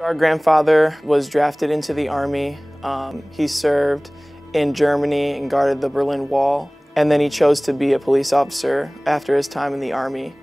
Our grandfather was drafted into the Army. Um, he served in Germany and guarded the Berlin Wall. And then he chose to be a police officer after his time in the Army.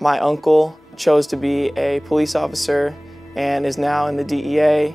My uncle chose to be a police officer and is now in the DEA.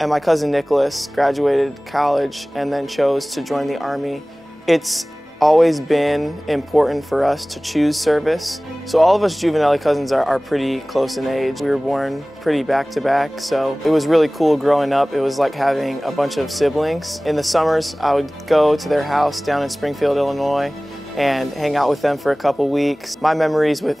And my cousin Nicholas graduated college and then chose to join the Army. It's always been important for us to choose service. So all of us Giovanelli cousins are, are pretty close in age. We were born pretty back to back, so it was really cool growing up. It was like having a bunch of siblings. In the summers, I would go to their house down in Springfield, Illinois, and hang out with them for a couple weeks. My memories with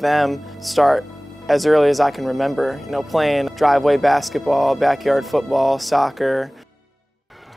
them start as early as I can remember, you know, playing driveway basketball, backyard football, soccer.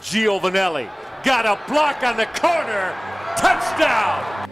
Giovanelli got a block on the corner, touchdown!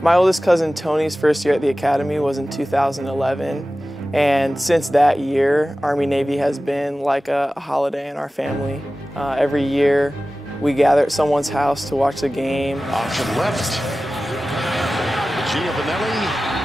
My oldest cousin Tony's first year at the academy was in 2011. And since that year, Army-Navy has been like a, holiday in our family. Uh, every year, we gather at someone's house to watch the game. Option left. Giovanelli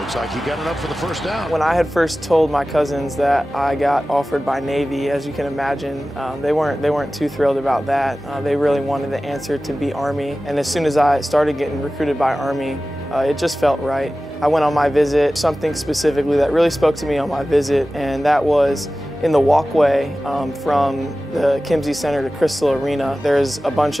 Looks like he got for the first down. When I had first told my cousins that I got offered by Navy, as you can imagine, um, they weren't they weren't too thrilled about that. Uh, they really wanted the answer to be Army. And as soon as I started getting recruited by Army, uh, it just felt right. I went on my visit, something specifically that really spoke to me on my visit, and that was in the walkway um, from the Kimsey Center to Christl Arena. There's a bunch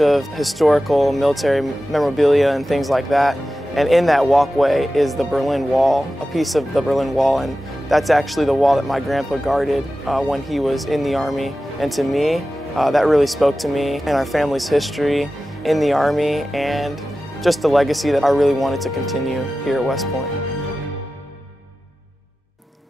of historical military memorabilia and things like that. And in that walkway is the Berlin Wall, a piece of the Berlin Wall, and that's actually the wall that my grandpa guarded uh, when he was in the Army. And to me, uh, that really spoke to me and our family's history in the Army and just the legacy that I really wanted to continue here at West Point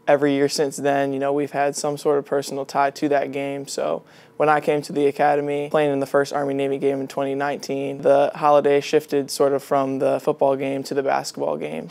every year since then, you know, we've had some sort of personal tie to that game. So when I came to the academy, playing in the first Army-Navy game in 2019, the holiday shifted sort of from the football game to the basketball game.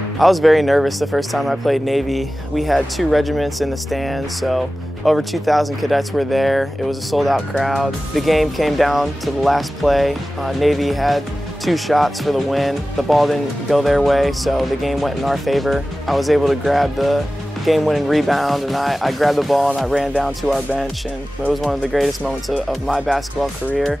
I was very nervous the first time I played Navy. We had two regiments in the stands, so over 2,000 cadets were there. It was a sold out crowd. The game came down to the last play. Uh, Navy had two shots for the win. The ball didn't go their way, so the game went in our favor. I was able to grab the game-winning rebound, and I, I, grabbed the ball and I ran down to our bench, and it was one of the greatest moments of, of my basketball career.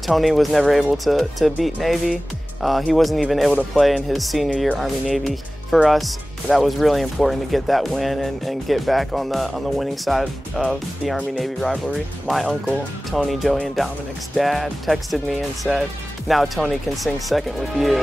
Tony was never able to, to beat Navy. Uh, he wasn't even able to play in his senior year Army-Navy. For us, that was really important to get that win and, and get back on the, on the winning side of the Army-Navy rivalry. My uncle, Tony, Joey, and Dominic's dad texted me and said, now Tony can sing second with you.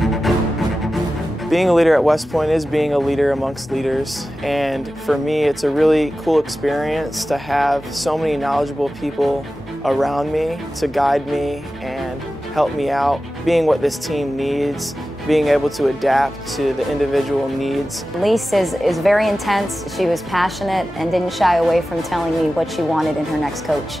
Being a leader at West Point is being a leader amongst leaders and for me it's a really cool experience to have so many knowledgeable people around me to guide me and help me out. Being what this team needs being able to adapt to the individual needs. Lise is, is very intense. She was passionate and didn't shy away from telling me what she wanted in her next coach.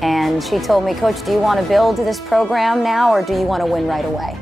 And she told me, Coach, do you want to build this program now or do you want to win right away?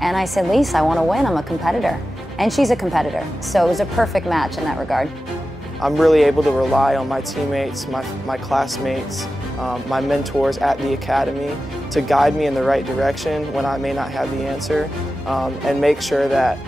And I said, Lise, I want to win. I'm a competitor. And she's a competitor. So it was a perfect match in that regard. I'm really able to rely on my teammates, my, my classmates, um, my mentors at the academy to guide me in the right direction when I may not have the answer um, and make sure that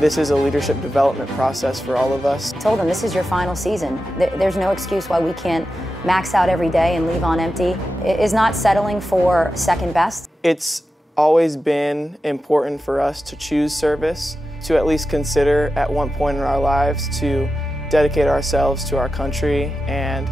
this is a leadership development process for all of us. I told them this is your final season. There's no excuse why we can't max out every day and leave on empty. It is not settling for second best. It's always been important for us to choose service, to at least consider at one point in our lives to dedicate ourselves to our country and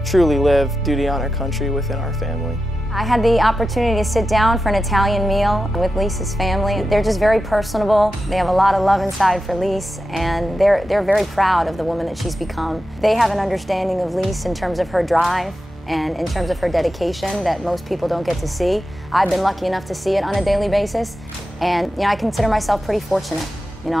truly live duty on our country within our family. I had the opportunity to sit down for an Italian meal with Lisa's family. They're just very personable. They have a lot of love inside for Lise, and they're, they're very proud of the woman that she's become. They have an understanding of Lise in terms of her drive and in terms of her dedication that most people don't get to see. I've been lucky enough to see it on a daily basis, and you know, I consider myself pretty fortunate. You know,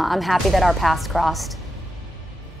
I'm happy that our paths crossed.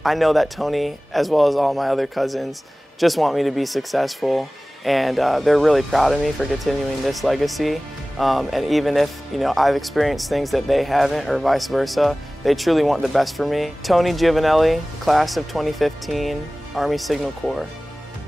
I know that Tony, as well as all my other cousins, just want me to be successful and uh, they're really proud of me for continuing this legacy. Um, and even if you know I've experienced things that they haven't or vice versa, they truly want the best for me. Tony Giovanelli, class of 2015, Army Signal Corps.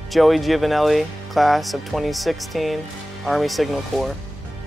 Joey Giovanelli, class of 2016, Army Signal Corps.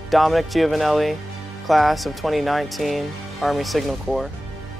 Dominic Giovanelli, class of 2019, Army Signal Corps.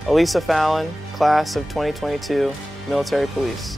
Alisa Fallon, class of 2022, Military Police.